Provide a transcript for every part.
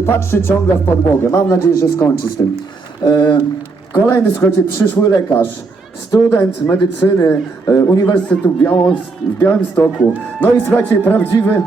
patrzy ciągle w podłogę. Mam nadzieję, że skończy z tym. E, kolejny, słuchajcie, przyszły lekarz, student medycyny e, Uniwersytetu Biało, w Białymstoku. No i słuchajcie, prawdziwy,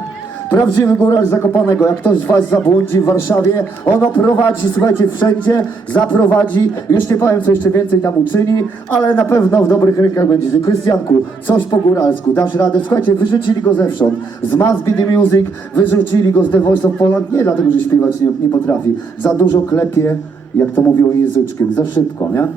prawdziwy góral Zakopanego. Jak ktoś z was zabłądzi w Warszawie, ono prowadzi, słuchajcie, wszędzie, zaprowadzi. Już nie powiem, co jeszcze więcej tam uczyni, ale na pewno w dobrych rękach będzie. Krystianku, coś po góralsku, dasz radę. Słuchajcie, wyrzucili go zewsząd. Z Mass Be The Music, wyrzucili go z The Voice of Poland, nie dlatego, że śpiewać nie, nie potrafi. Za dużo klepie, jak to mówią języczkiem, za szybko, nie?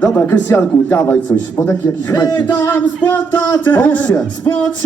Dobra, Krystianku, dawaj coś, bo taki jakiś mecz. Witam spod tater, Połóż się. spod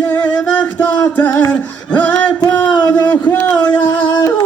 tater, hej poduchuje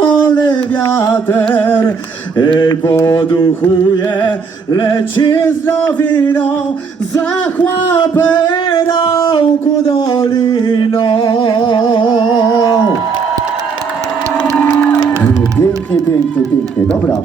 wolny wiater, hej poduchuje, leci z nowiną, zachłapyną ku doliną. Pięknie, pięknie, pięknie. Dobra.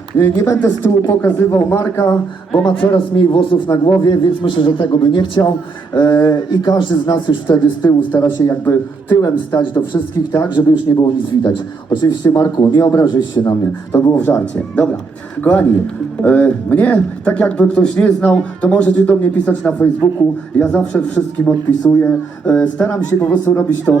Nie będę z tyłu pokazywał Marka, bo ma coraz mniej włosów na głowie, więc myślę, że tego by nie chciał. E, I każdy z nas już wtedy z tyłu stara się jakby tyłem stać do wszystkich, tak, żeby już nie było nic widać. Oczywiście, Marku, nie obrażaj się na mnie. To było w żarcie. Dobra. Kochani, e, mnie, tak jakby ktoś nie znał, to możecie do mnie pisać na Facebooku. Ja zawsze wszystkim odpisuję. E, staram się po prostu robić to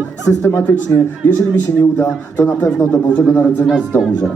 systematycznie. Jeżeli mi się nie uda, to na pewno do Bożego Narodzenia zdążę.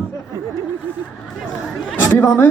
Śpiewamy?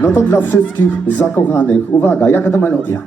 No to dla wszystkich zakochanych. Uwaga, jaka to melodia?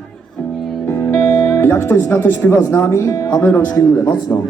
Jak ktoś zna, to śpiewa z nami, a my rączki górę, mocno.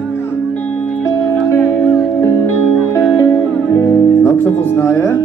No, kto poznaje?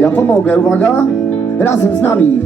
Ja pomogę, uwaga. Razem z nami.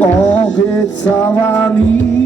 Obiecała mi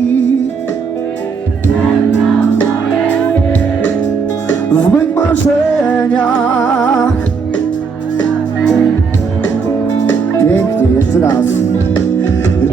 w marzeniach.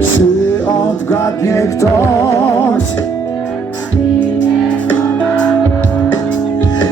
Czy odgadnie ktoś?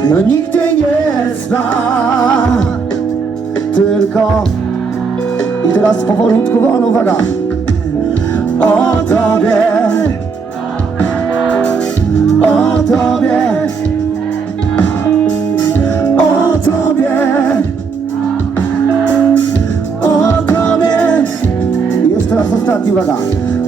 No jej nie zna, tylko i teraz powolutku wolno, uwaga. O tobie, o tobie. Raz ostatni, uwaga.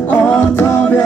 O tobie,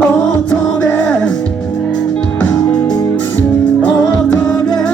o tobie, o tobie,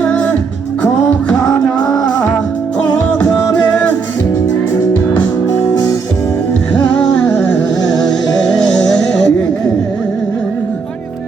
kochana, o tobie. Pięknie.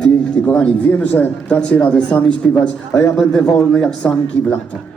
Pięknie, kochani. Wiem, że dacie radę sami śpiewać, a ja będę wolny jak sanki w lato.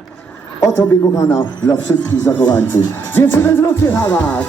Tobie, kochana, dla wszystkich zakochańców. Dziewczyny, zróbcie hałas!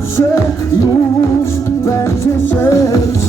Zawsze już będzie żyć.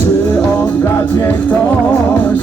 Czy odgadnie ktoś,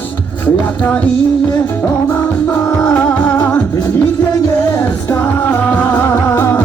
jak na imię ona ma? Nikt jej nie zna,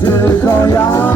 tylko ja.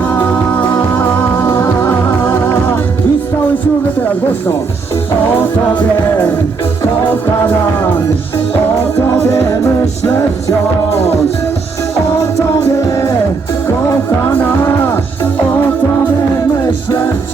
I z całej siły teraz głośno. O tobie, kochana, o tobie myślę wciąż.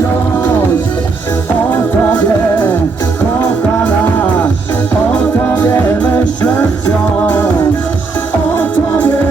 Wciąż. O tobie, kochana, o tobie myślę wciąż. O tobie,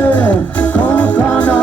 kochana,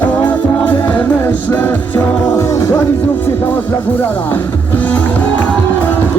o tobie myślę wciąż. Dłoni zróbcie hałas dla górala.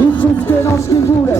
I wszystkie nóżki w górę.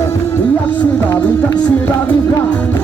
Jak się bawi, tak się bawi brak.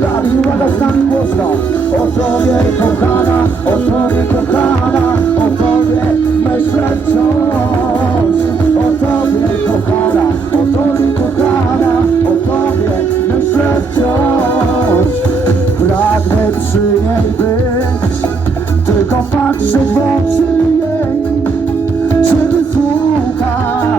Bawi. Uwaga z nami głośno. O tobie kochana, o tobie kochana,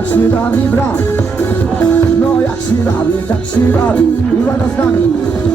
jak się bawi brak. No jak się bawi, tak się bawi I uwaga z nami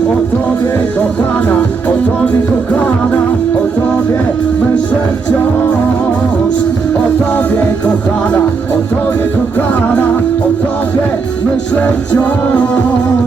O tobie kochana, o tobie kochana O tobie myślę wciąż. O tobie kochana, o tobie kochana O tobie myślę wciąż